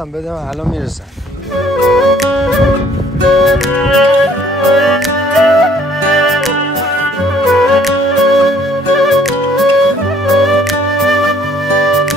هم بده من الان می‌رسم.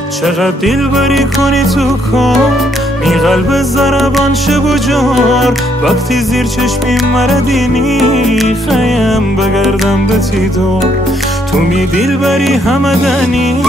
چقدر دل بری کنی تو کن می قلب زربان شب و جار وقتی زیر چشمی مردینی خیم بگردم به تیدار تو می دل بری همدنی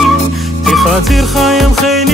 دی خاطر خایم خیلی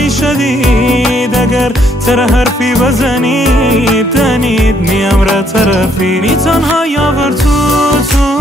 اگر تر حرفی بزنید دنید میم را طرفی. نی تنها یاور تو تو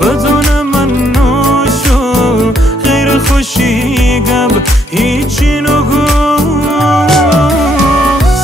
بدون من نوشو. غیر خوشی گب هیچی نگو.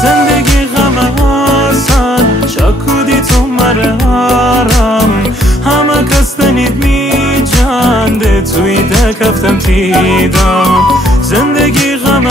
زندگی غم آسان چاکودی تو مرارم. همه کس تنید می جانده توی دکفتم تیدم. زندگی غم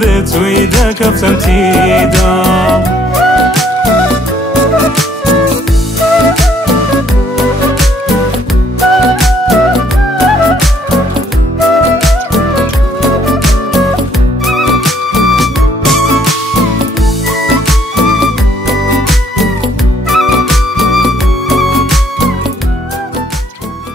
تنید می جانده توی دکفتم تیدم